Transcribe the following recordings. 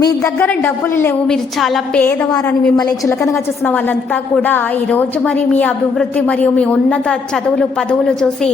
మీ దగ్గర డబ్బులు లేవు మీరు చాలా పేదవారని మిమ్మల్ని చులకనగా చూసిన వాళ్ళంతా కూడా ఈరోజు మరి మీ అభివృద్ధి మరియు మీ ఉన్నత చదువులు పదవులు చూసి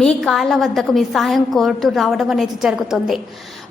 మీ కాళ్ళ వద్దకు మీ సహాయం కోరుతూ రావడం అనేది జరుగుతుంది.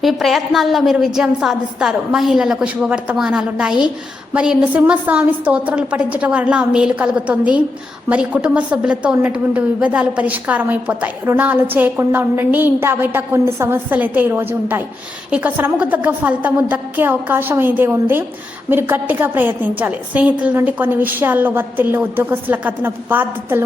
మీ ప్రయత్నాల్లో మీరు విజయం సాధిస్తారు. మహిళలకు శుభవర్తమానాలు ఉన్నాయి మరి నృసింహస్వామి స్తోత్రాలు పఠించడం వల్ల మేలు కలుగుతుంది. మరి కుటుంబ సభ్యులతో ఉన్నటువంటి విభేదాలు పరిష్కారం అయిపోతాయి రుణాలు చేయకుండా ఉండండి. ఇంటా బయట కొన్ని సమస్యలు అయితే ఈరోజు ఉంటాయి. ఇక శ్రమకు తగ్గ ఫలితము దక్కే అవకాశం అయితే ఉంది? మీరు గట్టిగా ప్రయత్నించాలి. స్నేహితుల నుండి కొన్ని విషయాల్లో ఒత్తిళ్ళు ఉద్యోగస్తులకు కథన బాధ్యతలు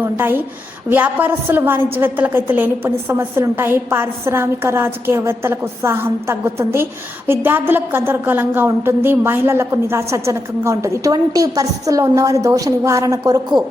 ఉంటాయి. వ్యాపారస్తులు వాణిజ్యవేత్తలకు అయితే లేనిపోని సమస్యలు ఉంటాయి పారిశ్రామిక రాజకీయవేత్తలకు ఉత్సాహం తగ్గుతుంది. విద్యార్థులకు గందరగోళంగా ఉంటుంది. మహిళలకు నిరాశాజనకంగా ఉంటుంది. ఇటువంటి పరిస్థితుల్లో ఉన్నవారి దోష నివారణ కొరకు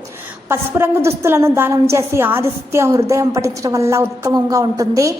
పసుపు రంగు దుస్తులను దానం చేసి ఆదిత్య హృదయం పఠించడం వల్ల ఉత్తమంగా ఉంటుంది.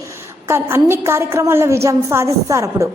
అన్ని కార్యక్రమాల్లో విజయం సాధిస్తారు అప్పుడు.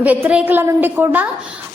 వ్యతిరేకుల నుండి కూడా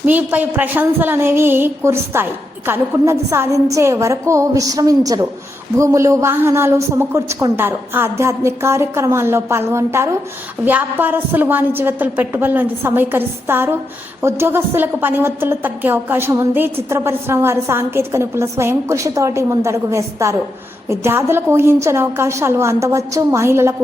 మీపై ప్రశంసలు అనేవి కురుస్తాయి. ఇక అనుకున్నది సాధించే వరకు విశ్రమించరు. భూములు వాహనాలు సమకూర్చుకుంటారు. ఆధ్యాత్మిక కార్యక్రమాల్లో పాల్గొంటారు. వ్యాపారస్తులు వాణిజ్యవేత్తలు పెట్టుబడుల నుంచి సమీకరిస్తారు. ఉద్యోగస్తులకు పని ఒత్తులు తగ్గే అవకాశం ఉంది. చిత్ర పరిశ్రమ వారి సాంకేతిక నిపుణుల స్వయం కృషితోటి ముందడుగు వేస్తారు. విద్యార్థులకు ఊహించని అవకాశాలు అందవచ్చు. మహిళలకు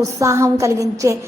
ఉత్సాహం కలిగించే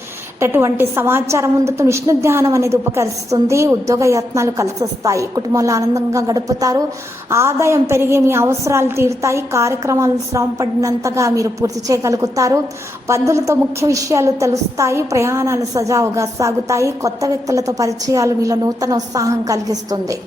అటువంటి సమాచారం ముందుతో విష్ణు ధ్యానం అనేది ఉపకరిస్తుంది. ఉద్యోగ యత్నాలు కలిసిస్తాయి. కుటుంబంలో ఆనందంగా గడుపుతారు. ఆదాయం పెరిగి మీ అవసరాలు తీరుతాయి. కార్యక్రమాలు శ్రమ పడినంతగా మీరు పూర్తి చేయగలుగుతారు. బంధువులతో ముఖ్య విషయాలు తెలుస్తాయి. ప్రయాణాలు సజావుగా సాగుతాయి. కొత్త వ్యక్తులతో పరిచయాలు మీలో నూతన ఉత్సాహం కలిగిస్తుంది.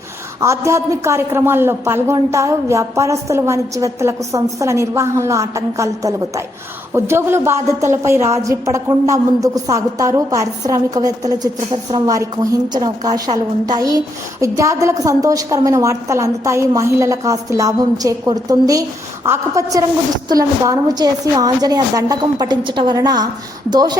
ఆధ్యాత్మిక కార్యక్రమాల్లో పాల్గొంటారు. వ్యాపారస్తులు వాణిజ్యవేత్తలకు సంస్థల నిర్వహణలో ఆటంకాలు తొలగుతాయి. ఉద్యోగులు బాధ్యతలపై రాజీ పడకుండా ముందుకు సాగుతారు. పారిశ్రామికవేత్తల చిత్ర పరిశ్రమ వారికి ఊహించిన అవకాశాలు ఉంటాయి. విద్యార్థులకు సంతోషకరమైన వార్తలు అందుతాయి. మహిళల కాస్త లాభం చేకూరుతుంది. ఆకుపచ్చ రంగు దుస్తులను దానము చేసి ఆంజనేయ దండకం పఠించటం వలన దోష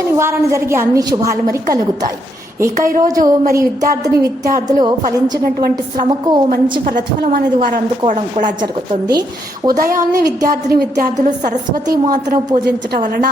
నివారణ జరిగి అన్ని శుభాలు మరి కలుగుతాయి. ఇక ఈరోజు మరి విద్యార్థిని విద్యార్థులు ఫలించినటువంటి శ్రమకు మంచి ప్రతిఫలం అనేది వారు అందుకోవడం కూడా జరుగుతుంది. ఉదయాన్నే విద్యార్థిని విద్యార్థులు సరస్వతి మాతను పూజించటం వలన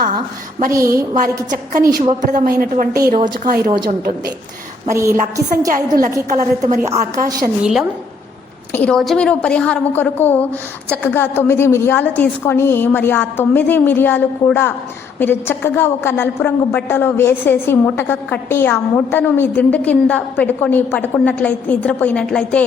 మరి వారికి చక్కని శుభప్రదమైనటువంటి రోజుగా ఈ రోజు ఉంటుంది. మరి లక్కీ సంఖ్య ఐదు లక్కీ కలర్ అయితే మరి ఆకాశ నీలం ఈరోజు మీరు పరిహారం కొరకు చక్కగా తొమ్మిది మిరియాలు తీసుకొని మరి ఆ తొమ్మిది మిరియాలు కూడా మీరు చక్కగా ఒక నలుపు రంగు బట్టలో వేసేసి మూటగా కట్టి ఆ మూటను మీ దిండు కింద పెట్టుకొని పడుకున్నట్లయితే నిద్రపోయినట్లయితే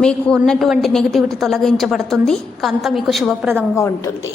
మీకు ఉన్నటువంటి నెగిటివిటీ తొలగించబడుతుంది. కంత మీకు శుభప్రదంగా ఉంటుంది.